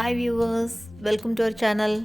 Hi viewers welcome to our channel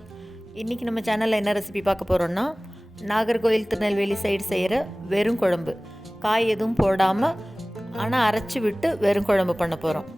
இன்றைக்கி நம்ம சேனலில் என்ன ரெசிபி பார்க்க போகிறோன்னா நாகர்கோவில் திருநெல்வேலி சைடு செய்கிற வெறும் குழம்பு. காய் எதுவும் போடாமல் ஆனால் அரைச்சி விட்டு வெறும் குழம்பு பண்ண போகிறோம்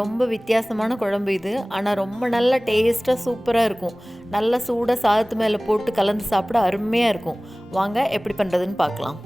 ரொம்ப வித்தியாசமான குழம்பு இது. ஆனால் ரொம்ப நல்ல டேஸ்ட்டாக சூப்பராக இருக்கும். நல்ல சூடாக சாதத்து மேலே போட்டு கலந்து சாப்பிட அருமையாக இருக்கும். வாங்க எப்படி பண்ணுறதுன்னு பார்க்கலாம்.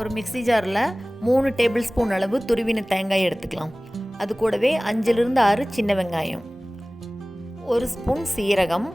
ஒரு மிக்ஸி ஜாரில் மூணு டேபிள் ஸ்பூன் அளவு துருவின தேங்காய் எடுத்துக்கலாம். அது கூடவே அஞ்சிலிருந்து ஆறு சின்ன வெங்காயம். ஒரு ஸ்பூன் சீரகம்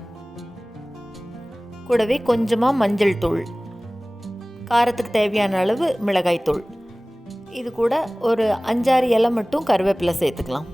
கூடவே கொஞ்சமாக மஞ்சள் தூள் காரத்துக்கு தேவையான அளவு மிளகாய்த்தூள் இது கூட ஒரு அஞ்சாறு இலை மட்டும் கருவேப்பிலை சேர்த்துக்கலாம்.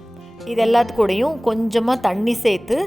இது எல்லாத்துக்கூடையும் கொஞ்சமாக தண்ணி சேர்த்து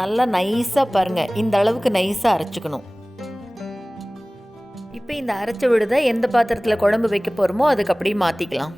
நல்லா நைஸாக பாருங்கள் இந்த அளவுக்கு நைஸாக அரைச்சிக்கணும். இப்போ இந்த அரைச்ச விடுதை எந்த பாத்திரத்தில் குழம்பு வைக்க போகிறோமோ அதுக்கு அப்படியே மாற்றிக்கலாம்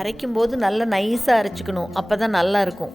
அரைக்கும்போது நல்லா நைஸாக அரைச்சிக்கணும் அப்போ தான் நல்லா இருக்கும்.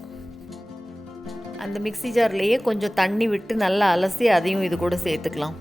அந்த மிக்ஸி ஜார்லேயே கொஞ்சம் தண்ணி விட்டு நல்லா அலசி அதையும் இது கூட சேர்த்துக்கலாம்.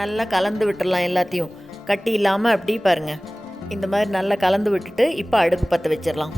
நல்லா கலந்து விட்டுடலாம் எல்லாத்தையும். கட்டி இல்லாமல் அப்படி பாருங்கள் இந்த மாதிரி நல்லா கலந்து விட்டுட்டு இப்போ அடுப்பு பற்ற வச்சிடலாம்.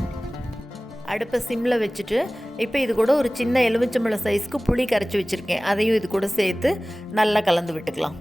அடுப்பை சிம்மில் வச்சுட்டு இப்போ இது கூட ஒரு சின்ன எலுமிச்சம்பழம் சைஸ்க்கு புளி கரைச்சி வச்சுருக்கேன். அதையும் இது கூட சேர்த்து நல்லா கலந்து விட்டுக்கலாம்.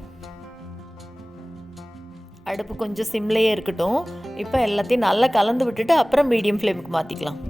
அடுப்பு கொஞ்சம் சிம்லேயே இருக்கட்டும். இப்போ எல்லாத்தையும் நல்லா கலந்து விட்டுட்டு அப்புறம் மீடியம் ஃப்ளேமுக்கு மாற்றிக்கலாம்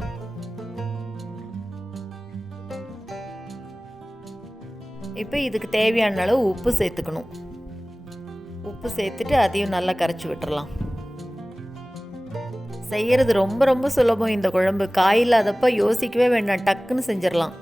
இப்போ இதுக்கு தேவையான அளவு உப்பு சேர்த்துக்கணும். உப்பு சேர்த்துட்டு அதையும் நல்லா கரைச்சி விட்டுறலாம். செய்கிறது ரொம்ப ரொம்ப சுலபம் இந்த குழம்பு. காய் யோசிக்கவே வேண்டாம் டக்குன்னு செஞ்சிடலாம்.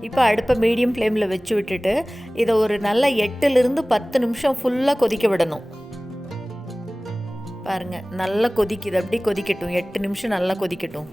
இப்போ அடுப்பை மீடியம் ஃப்ளேமில் வச்சு விட்டுட்டு இதை ஒரு நல்ல எட்டுலேருந்து பத்து நிமிஷம் ஃபுல்லாக கொதிக்க விடணும். பாருங்கள் நல்லா கொதிக்குது. அப்படி கொதிக்கட்டும். எட்டு நிமிஷம் நல்லா கொதிக்கட்டும்.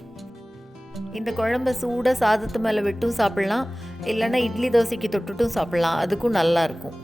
இந்த குழம்ப சூடாக சாதத்து மேலே விட்டும் சாப்பிட்லாம். இல்லைன்னா இட்லி தோசைக்கு தொட்டுட்டும் சாப்பிட்லாம். அதுக்கும் நல்லாயிருக்கும்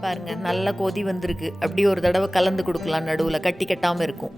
பாருங்கள் நல்லா கொதி வந்திருக்கு. அப்படியே ஒரு தடவை கலந்து கொடுக்கலாம் நடுவில். கட்டி கட்டாமல் இருக்கும்.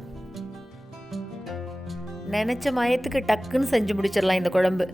நினச்ச மயத்துக்கு டக்குன்னு செஞ்சு முடிச்சிடலாம் இந்த குழம்பு.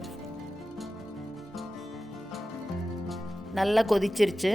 நல்லா கொதிச்சிருச்சு.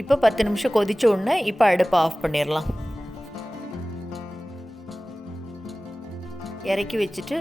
இப்போ பத்து நிமிஷம் கொதிச்ச உடனே இப்போ அடுப்பை ஆஃப் பண்ணிடலாம். இறக்கி வச்சுட்டு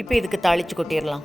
இப்போ இதுக்கு தாளித்து கொட்டிடலாம்.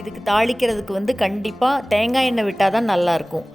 இதுக்கு தாளிக்கிறதுக்கு வந்து கண்டிப்பாக தேங்காய் எண்ணெய் விட்டால் தான் நல்லாயிருக்கும்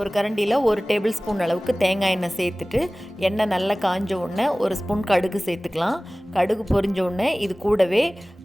ஒரு கரண்டியில் ஒரு டேபிள் ஸ்பூன் அளவுக்கு தேங்காய் எண்ணெய் சேர்த்துட்டு எண்ணெய் நல்லா காஞ்ச உடனே ஒரு ஸ்பூன் கடுகு சேர்த்துக்கலாம். கடுகு பொரிஞ்ச உடனே இது கூடவே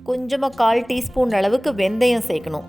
கொஞ்சமாக கால் டீஸ்பூன் அளவுக்கு வெந்தயம் சேர்க்கணும்.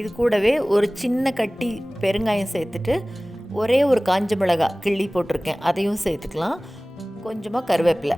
இது கூடவே ஒரு சின்ன கட்டி பெருங்காயம் சேர்த்துட்டு ஒரே ஒரு காஞ்ச மிளகாய் கிள்ளி போட்டிருக்கேன். அதையும் சேர்த்துக்கலாம். கொஞ்சமாக கருவேப்பிலை.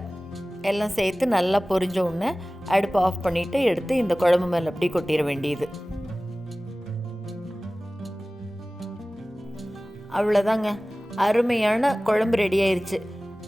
எல்லாம் சேர்த்து நல்லா பொரிஞ்ச உடனே அடுப்பை ஆஃப் பண்ணிவிட்டு எடுத்து இந்த குழம்பு மேலே அப்படி கொட்டிட வேண்டியது. அவ்வளோதாங்க அருமையான குழம்பு ரெடி ஆயிடுச்சு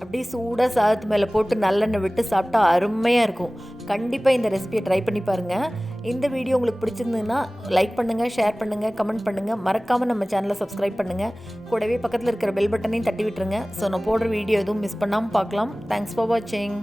அப்படியே சூடாக சாதத்து மேலே போட்டு நல்லெண்ணெய் விட்டு சாப்பிட்டா அருமையாக இருக்கும். கண்டிப்பாக இந்த ரெசிபியை ட்ரை பண்ணி பாருங்கள் இந்த வீடியோ உங்களுக்கு பிடிச்சிருந்ததுன்னா லைக் பண்ணுங்கள் ஷேர் பண்ணுங்கள் கமெண்ட் பண்ணுங்கள் மறக்காமல் நம்ம சேனலை சப்ஸ்கிரைப் பண்ணுங்கள் கூடவே பக்கத்தில் இருக்கிற பெல் பட்டனையும் தட்டி விட்டுருங்க. ஸோ நான் போடுற வீடியோ எதுவும் மிஸ் பண்ணாமல் பார்க்கலாம். தேங்க்ஸ் ஃபார் வாட்சிங்